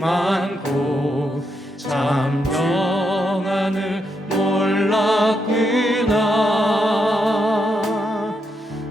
많고 참 평안을 몰랐구나.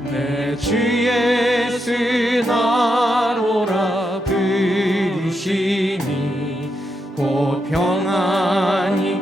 내 주 예수 나로라 부르시니 곧 평안히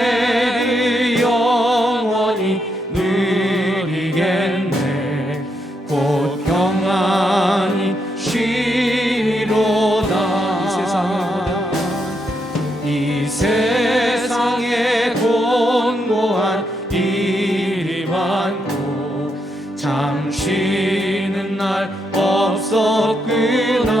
없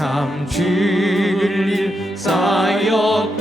참 죽을 일 쌓였구나.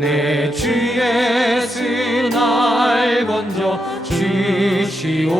내 주 예수 날 건져 주시오니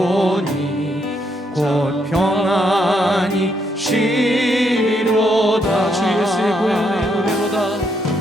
곧 평안히 쉬리로다. 주 예수의 구원의 은혜로다.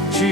주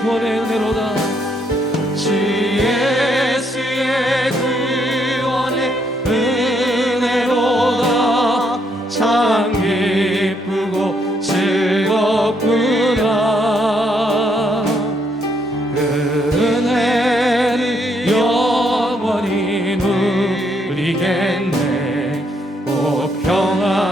구원의 은혜로다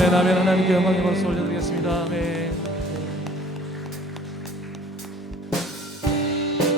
아멘 아멘. 하나님께 영광의 박수 올려드리겠습니다. 아멘.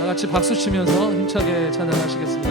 다 같이 박수 치면서 힘차게 찬양하시겠습니다.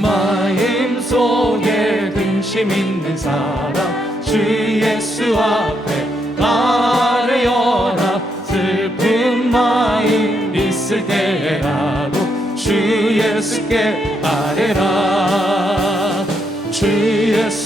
마음 속에 근심 있는 사람 주 예수 앞에 아뢰어라. 슬픈 마음 있을 때라도 주 예수께 아뢰라. 주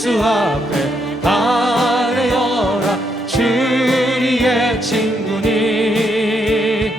예수 앞에 아뢰어라. 주의 친구니.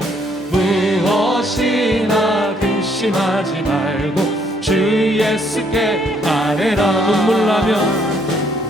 무엇이나 근심하지 말고 주 예수께 아뢰라. 눈물 나며.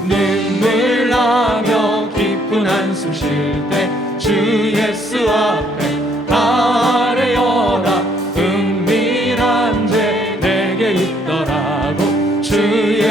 눈물 나며 깊은 한숨 쉴 때 주 예수 앞에 아뢰어라. 은밀한 죄 내게 있더라고 주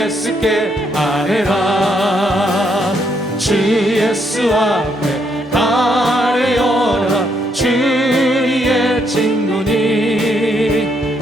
예수께 아뢰라. 주 예수 앞에 아뢰어라. 주의 친구니.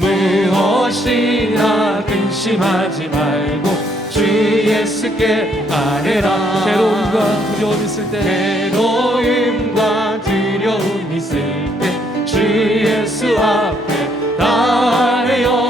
무엇이나 근심하지 말고 주 예수께 아뢰라. 괴로움과 두려움 있을 때 괴로움과 두려움 있을 때 주 예수 앞에 아뢰어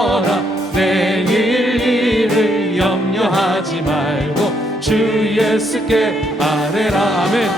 주 예수께 아뢰라. 아멘.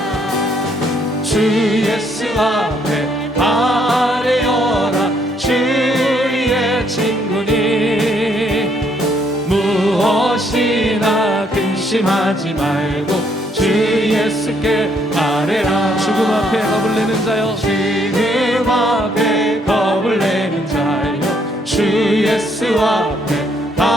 주 예수 앞에 아뢰어라. 주의 친구니. 무엇이나 근심하지 말고 주 예수께 아뢰라. 죽음 앞에 가불리는 자여. 죽음 앞에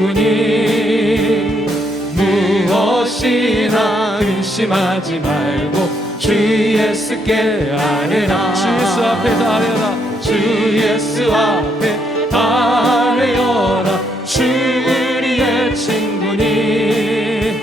친구니 무엇이나 근심하지 말고 주 예수 께 아뢰라. 주 예수 앞에 다 아뢰어라. 주 예수 앞에 아뢰어라. 주 우리의 친구니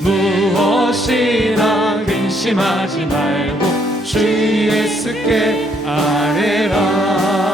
무엇이나 근심하지 말고 주 예수께 아뢰라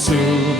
예수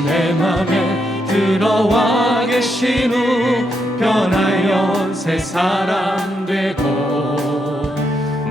내 맘에 들어와 계신 후 변하여 새 사람 되고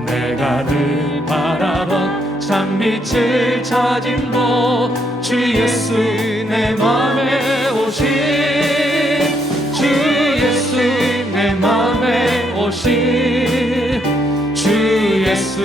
내가 늘 바라던 참 빛을 찾은 곳주 예수 내 맘에 오신 주 예수 내 맘에 오신 주 예수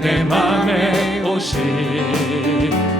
내 맘에 오신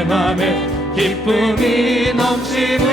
내 맘에 기쁨이 넘치는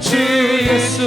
주 예수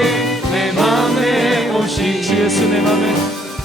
내 맘에 오신 주 예수 내 맘에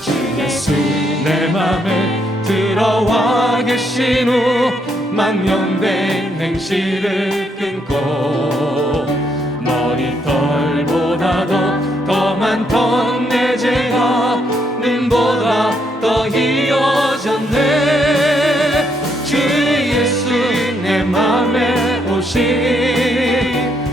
주 예수 내 맘에 들어와 계신 후 망령된 행실을 끊고 머리털보다도 더 많던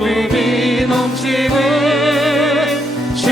기쁨이 넘치는 주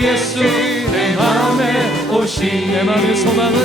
예수 내 맘에 오신 내 마음의 소망은?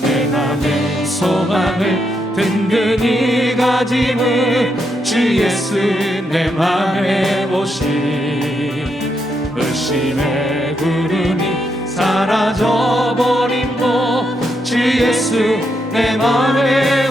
내 맘의 소망을 든든히 가지는 주 예수 내 맘에 오신 의심의 구름이 사라져버린 곳주 예수 내 맘에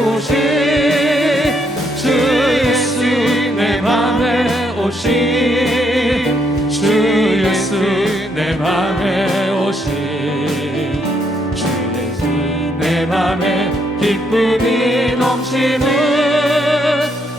기쁨이 넘치는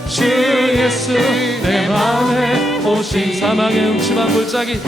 주 예수 내 맘에 오신 사망의 음침한 골짜기.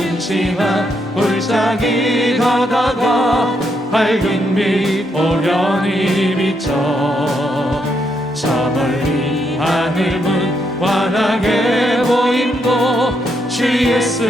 음침한 골짜기 가다가 밝은 빛 오련히 비쳐 저 멀리 하늘문 환하게 보인 곳주 예수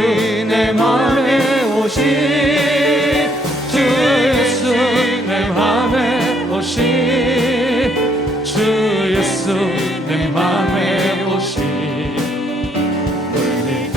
주 예수 내 맘에 물밀듯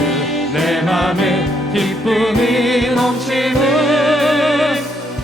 내 맘에 기쁨이 넘치는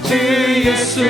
주 예수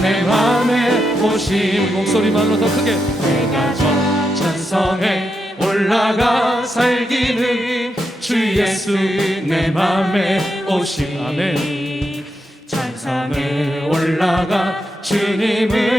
내 맘에 오신 목소리만으로 더 크게 내가 저 찬성에 올라가 살기는 주 예수 내 맘에 오신 아멘. 찬성에 올라가 주님을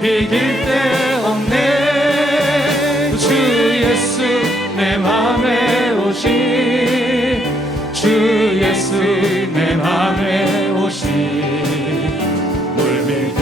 비길 데 없네. 주 예수 내 맘에 오신 주 예수 내 맘에 오신. 물밀듯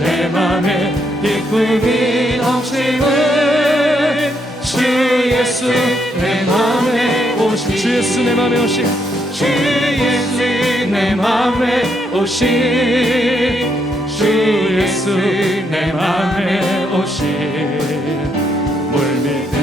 내 맘에 기쁨이 넘치는 주 예수 내 맘에 오신. 주 예수 내 맘에 오신. 주 예수 내 맘에 오신 주 예수 내 맘에 오신 물밀듯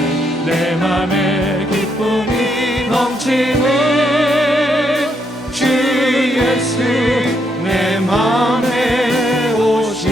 내 맘에 기쁨이 넘치는 주 예수 내 맘에 오신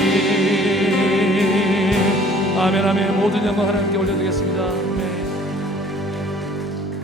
아멘 아멘. 모든 영광 하나님께 올려드리겠습니다. 아멘.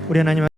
우리 하나님